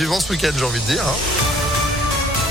vivant ce week-end, j'ai envie de dire. hein.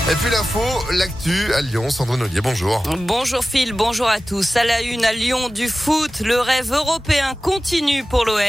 Et puis l'info, l'actu à Lyon, Sandrine Ollier, bonjour. Bonjour Phil, bonjour à tous. À la une à Lyon du foot, le rêve européen continue pour l'OL.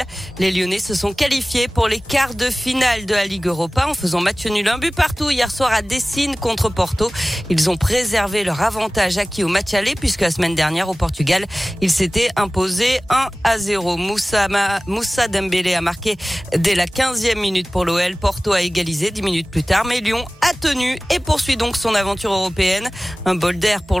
Les Lyonnais se sont qualifiés pour les quarts de finale de la Ligue Europa en faisant match nul un but partout hier soir à Dessine contre Porto. Ils ont préservé leur avantage acquis au match aller puisque la semaine dernière au Portugal, ils s'étaient imposés 1 à 0. Moussa, Ma- Moussa Dembélé a marqué dès la 15e minute pour l'OL. Porto a égalisé 10 minutes plus tard, mais Lyon a tenu et poursuit donc son aventure européenne. Un bol d'air pour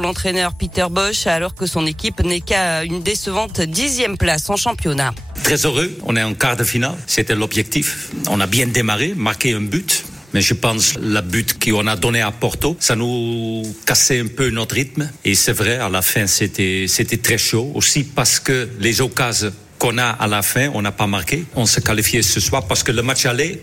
l'entraîneur Peter Bosch alors que son équipe n'est qu'à une décevante dixième place en championnat. Très heureux, on est en quart de finale, c'était l'objectif. On a bien démarré, marqué un but. Mais je pense la but qu'on a donné à Porto, ça nous cassait un peu notre rythme. Et c'est vrai, à la fin, c'était c'était très chaud. Aussi parce que les occasions qu'on a à la fin, on n'a pas marqué. On s'est qualifié ce soir parce que le match aller,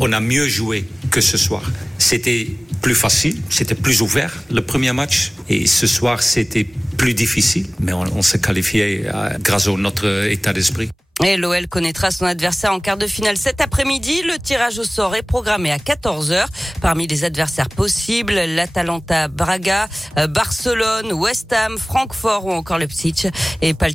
on a mieux joué que ce soir. C'était plus facile, c'était plus ouvert le premier match. Et ce soir, c'était plus difficile. Mais on, s'est qualifié euh, grâce à notre état d'esprit. Et l'OL connaîtra son adversaire en quart de finale cet après-midi. Le tirage au sort est programmé à 14h. Parmi les adversaires possibles, l'Atalanta Braga, euh, Barcelone, West Ham, Francfort ou encore Leipzig. Et pas le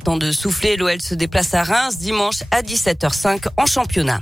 temps de souffler, l'OL se déplace à Reims dimanche à 17h05 en championnat.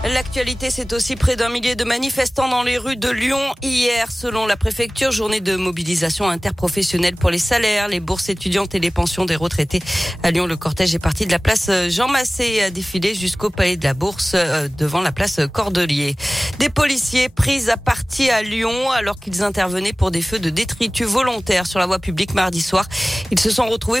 L'actualité, c'est aussi près d'un millier de manifestants dans les rues de Lyon hier, selon la préfecture, journée de mobilisation interprofessionnelle pour les salaires, les bourses étudiantes et les pensions des retraités. À Lyon, le cortège est parti de la place Jean Massé et a défilé jusqu'au palais de la Bourse euh, devant la place Cordelier. Des policiers pris à partie à Lyon alors qu'ils intervenaient pour des feux de détritus volontaires sur la voie publique mardi soir. Ils se sont retrouvés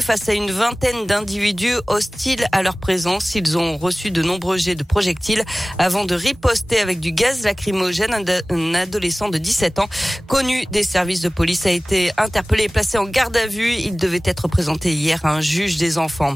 face à une vingtaine d'individus hostiles à leur présence. Ils ont reçu de nombreux jets de projectiles avant de riposter avec du gaz lacrymogène. Un adolescent de 17 ans, connu des services de police, a été interpellé et placé en garde à vue. Il devait être présenté hier à un juge des enfants.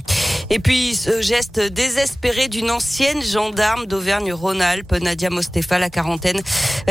Et puis, ce geste désespéré d'une ancienne gendarme d'Auvergne-Rhône-Alpes, Nadia Mostefa, la quarantaine,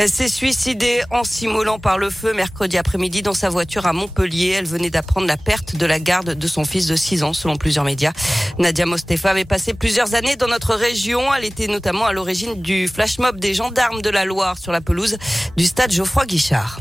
euh, s'est suicidée en s'immolant par le feu mercredi après-midi dans sa voiture à Montpellier. Elle venait d'apprendre la perte de la garde de son fils de 6 ans, selon plusieurs médias. Nadia Mostefa avait passé plusieurs années dans notre région. Elle était notamment à l'origine du flash mob des gendarmes de la Loire sur la pelouse du stade Geoffroy Guichard.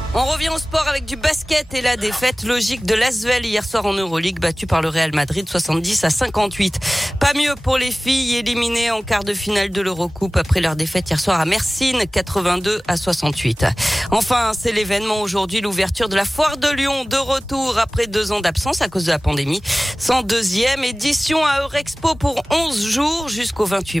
On revient au sport avec du basket et la défaite logique de l'Asvel hier soir en Euroleague battue par le Real Madrid 70 à 58. Pas mieux pour les filles éliminées en quart de finale de l'Eurocoupe après leur défaite hier soir à Mersin 82 à 68. Enfin, c'est l'événement aujourd'hui, l'ouverture de la foire de Lyon de retour après deux ans d'absence à cause de la pandémie. 102e édition à Eurexpo pour 11 jours jusqu'au 28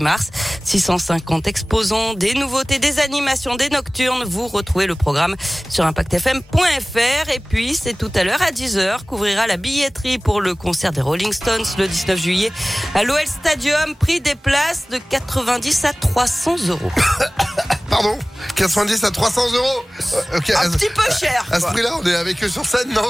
mars. 650 exposants, des nouveautés, des animations, des nocturnes. Vous retrouvez le programme sur impactfm.fr. Et puis, c'est tout à l'heure à 10h, couvrira la billetterie pour le concert des Rolling Stones le 19 juillet à l'OL Stadium. Prix des places de 90 à 300 euros. Pardon 90 à 300 euros Euh, ok, Un petit peu cher. À ce prix-là, on est avec eux sur scène, non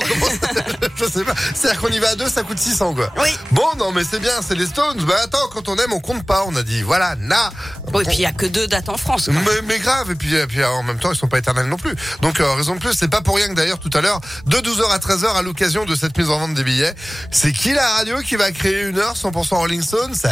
Je sais pas. C'est-à-dire qu'on y va à deux, ça coûte 600, quoi. Oui. Bon, non, mais c'est bien, c'est les Stones. Bah attends, quand on aime, on compte pas. On a dit, voilà, na. Bon, et puis, il n'y a que deux dates en France. quoi. Mais, mais grave, et puis, et puis en même temps, ils sont pas éternels non plus. Donc, euh, raison de plus, c'est pas pour rien que d'ailleurs, tout à l'heure, de 12h à 13h, à l'occasion de cette mise en vente des billets, c'est qui la radio qui va créer une heure 100% Rolling Stone C'est...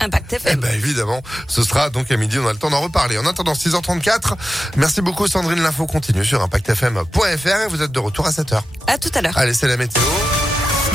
Impact Eh FM. ben évidemment, ce sera donc à midi, on a le temps d'en reparler. En attendant, 6h34, merci beaucoup Sandrine, l'info continue sur impactfm.fr et vous êtes de retour à 7h. À tout à l'heure. Allez, c'est la météo.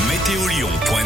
Météolion.net